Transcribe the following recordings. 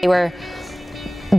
They were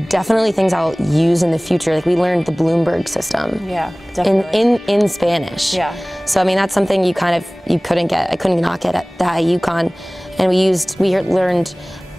definitely things I'll use in the future. Like we learned the Bloomberg system. Yeah, In, definitely. in, in Spanish. Yeah. So I mean that's something you kind of you couldn't get. I couldn't not get at the UConn, and we used we learned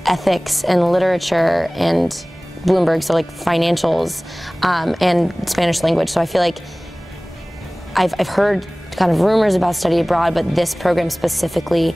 ethics and literature and Bloomberg, so like financials um, and Spanish language. So I feel like I've I've heard kind of rumors about study abroad, but this program specifically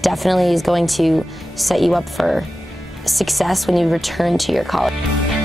definitely is going to set you up for success when you return to your college.